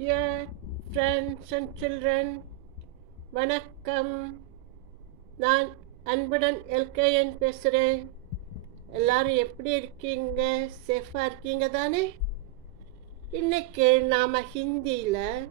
Dear friends and children, வணக்கம். நான் அன்புடன் எல்கேஎன் பேசுகிறேன் எல்லாரும் எப்படி இருக்கீங்க? சேஃபாக இருக்கீங்க தானே? இன்னைக்கு நாம் ஹிந்தியில்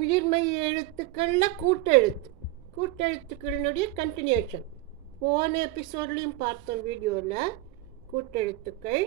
உயிர்மை எழுத்துக்களில் கூட்டெழுத்து. கூட்டெழுத்துக்களினுடைய கண்டினியூஷன் போன எபிசோட்லேயும் பார்த்தோம் வீடியோவில் கூட்டெழுத்துக்கள்.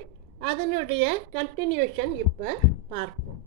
அதனுடைய கண்டினியூஷன் இப்போ பார்ப்போம்.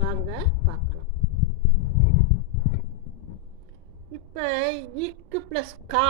வாங்க பார்க்கலாம். இப்போ இக்கு ப்ளஸ் கா.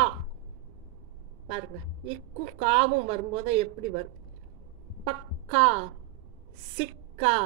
பாருங்க இக்கு காவும் வரும்போது எப்படி வரும்? பக்கா சிக்கா.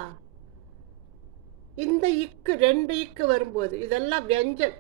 இந்த இக்கு ரெண்டு இக்கு வரும்போது இதெல்லாம் வெஞ்சன்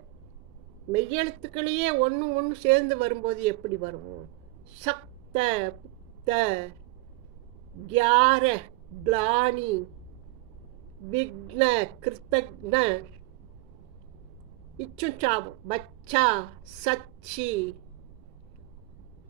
மெய்யெழுத்துக்களையே ஒன்று ஒன்று சேர்ந்து வரும்போது எப்படி வரும்? சக்த புத்த கியார கிளானி விக்ன கிருத்தக்ன இச்சும் சாவும் பச்சா சச்சி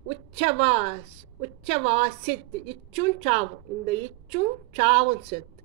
உச்சவாஸ் உச்சவாசித் இச்சும் சாவும் இந்த இச்சும் சாவும் செத்து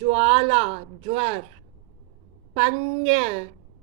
ஜுவாலா ஜுவர் பஞ்ச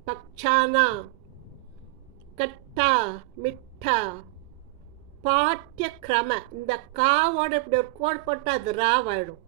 பக்ஷானா கட்டா மிட்டா பாட்டிய கிரம இந்த காவோட இப்படி ஒரு கோடு போட்டால் அது ராவாயிடும்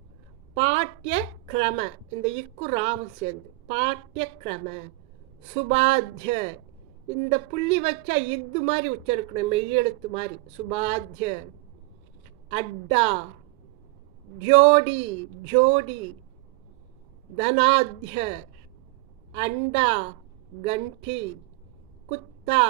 பாட்டிய கிரம இந்த இக்கு ராவும் சேர்ந்து. பாட்டிய கிரம சுபாத்திய இந்த புள்ளி வச்சா இது மாதிரி உச்சரிக்கணும். மெய்யெழுத்து மாதிரி. சுபாத்திய அட்டா. ஜோடி. ஜோடி. தனாத்திய அண்டா. கண்டி. குத்தா.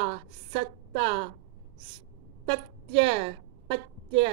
சத்தா. தத் பத்திய பத்திய.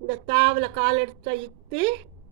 இந்த தாவில் கால் எடுத்தா இத்து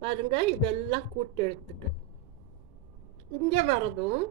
பாருங்க இதெல்லாம் கூட்டு எழுத்துக்கள். இங்கே வரதும்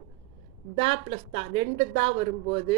தா ப்ளஸ் தா ரெண்டு தா வரும்போது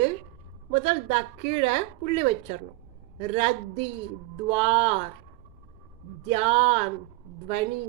முதல் தா கீழே புள்ளி வச்சிடணும் ரத்தி துவார் தியான் துவனி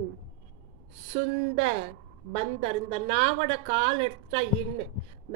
சுந்தர் பந்தர். இந்த நாவோட கால் எடுத்தா இன்னு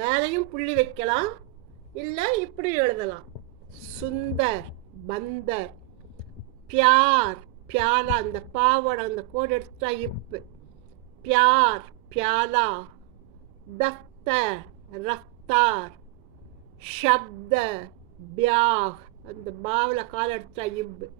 மேலையும் புள்ளி வைக்கலாம் இல்லை இப்படி எழுதலாம். சுந்தர். பந்தர் பியார் பியாலா அந்த பாவோட அந்த கோடு எடுத்தா இப்பு. பியார் பியாலா தஃப்தர் ரஃப்தார் ஷப்த பியாக். அந்த பாவில் கால் எடுத்தா இப்பு.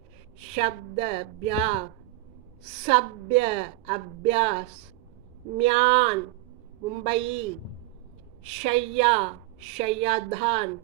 ஷப்த பியாக். சப்ய அபியாஸ். மியான் மும்பை. ஷையா ஷையாதான்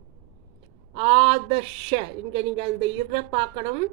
ஆதர்ஷ இங்கே நீங்கள் இந்த இரை பார்க்கணும்.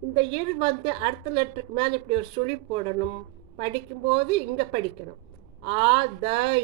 இந்த இர் வந்து அடுத்த லெட்டருக்கு மேலே இப்படி ஒரு சுழி போடணும். படிக்கும்போது இங்கே படிக்கணும். ஆத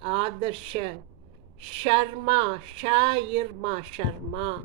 ஆதர்ஷ ஷர்மா. ஷ இர்மா. ஷர்மா.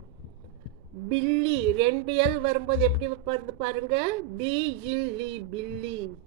பில்லி. ரெண்டு எல் வரும்போது எப்படி வருது பாருங்க. பி இல்லி பில்லி.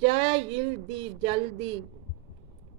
ஜ இல் தி ஜல்தி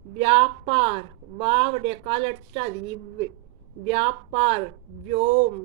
வியாபார். வாவுடைய கால் அடிச்சுட்டு அது இவ்வு. வியாபார் வியோம்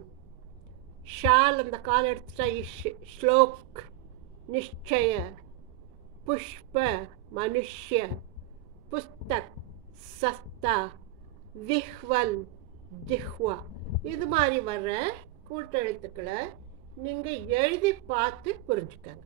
ஷால் அந்த கால் எடுத்துட்டா இஷ் ஸ்லோக் நிச்சய புஷ்ப மனுஷ்ய புஸ்தக் சஸ்தா விஹ்வல் ஜிஹ்வா இது மாதிரி வர்ற கூட்டெழுத்துக்களை நீங்கள் எழுதி பார்த்து புரிஞ்சுக்கங்க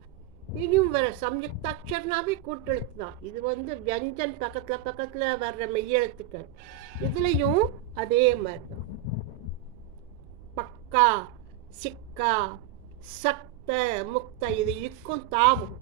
இனியும் வர சம்யுக்தாட்சர்னாவே கூட்டெழுத்து தான் இது வந்து வியஞ்சன் பக்கத்தில் பக்கத்தில் வர்ற மெய்யெழுத்துக்கள். இதுலேயும் அதே மாதிரி தான் பக்கா சிக்கா சக்த முக்த இது இக்கும் தாவும்.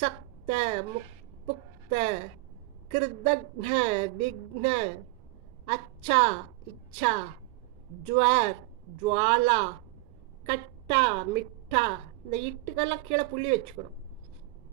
சக்த முக் புக்த கிருதக்ன விக்ன அச்சா இச்சா ஜுவர் ஜுவாலா கட்டா மிட்டா. இந்த இட்டுக்கெல்லாம் கீழே புள்ளி வச்சுக்கணும்.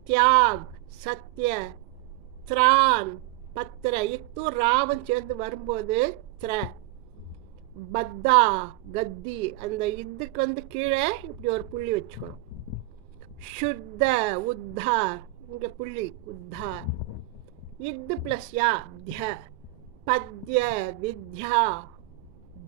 தியாக் சத்ய திரான் பத்திர இத்தும் ராவும் சேர்ந்து வரும்போது திர பத்தா கத்தி அந்த இதுக்கு வந்து கீழே இப்படி ஒரு புள்ளி வச்சுக்கணும். சுத்த உத்தார் இங்கே புள்ளி உத்தார். இது ப்ளஸ் யா திய பத்ய வித்யா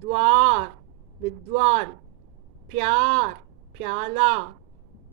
துவார் வித்வான் பியார் பியாலா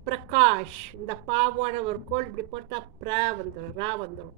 பிரகாஷ் இந்த பாவோட ஒரு கோல் இப்படி போட்டால் ப்ர வந்துடும் ரா வந்துடும்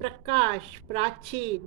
பிரகாஷ் பிராச்சீன்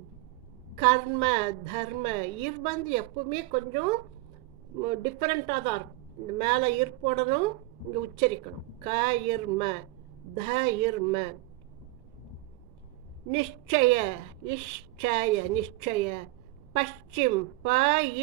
கர்ம தர்ம இர் வந்து எப்பவுமே கொஞ்சம் டிஃப்ரெண்ட்டாக தான் இருக்கும். இந்த மேலே ஈர்ப்போடனும் இங்கே உச்சரிக்கணும். க இர்ம த இர்ம நிச்சய இஷ்டய நிச்சய பஷ்சிம் ப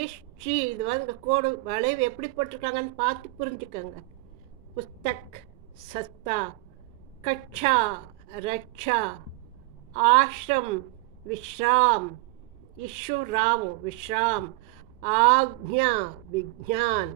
இஷ்டி இது வந்து கோடு வளைவு எப்படி போட்டிருக்காங்கன்னு பார்த்து புரிஞ்சுக்கோங்க. புஸ்தக் சத்தா கட்சா ரச்சா ஆஷ்ரம் விஸ்ராம் இஷுராம் விஷ்ராம் ஆக்ஞா விஜான்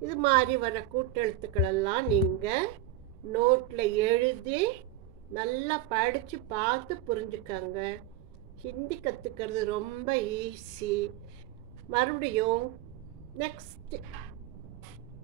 இது மாதிரி வர கூட்டெழுத்துக்களெல்லாம் நீங்கள் நோட்டில் எழுதி நல்லா படித்து பார்த்து புரிஞ்சுக்கங்க. ஹிந்தி கற்றுக்கிறது ரொம்ப ஈஸி மறுபடியும் நெக்ஸ்ட்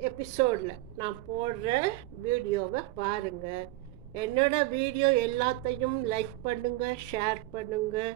எபிசோடில் நான் போடுற வீடியோவை பாருங்கள் என்னோட வீடியோ எல்லாத்தையும் லைக் பண்ணுங்கள் ஷேர் பண்ணுங்கள்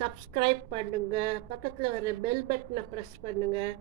சப்ஸ்கிரைப் பண்ணுங்கள் பக்கத்தில் வர பெல் பட்டனை ப்ரெஸ் பண்ணுங்கள்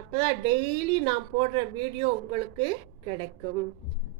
அப்போ தான் டெய்லி நான் போடுற வீடியோ உங்களுக்கு கிடைக்கும்.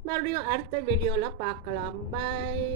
மறுபடியும் அடுத்த வீடியோவில் பார்க்கலாம். பாய்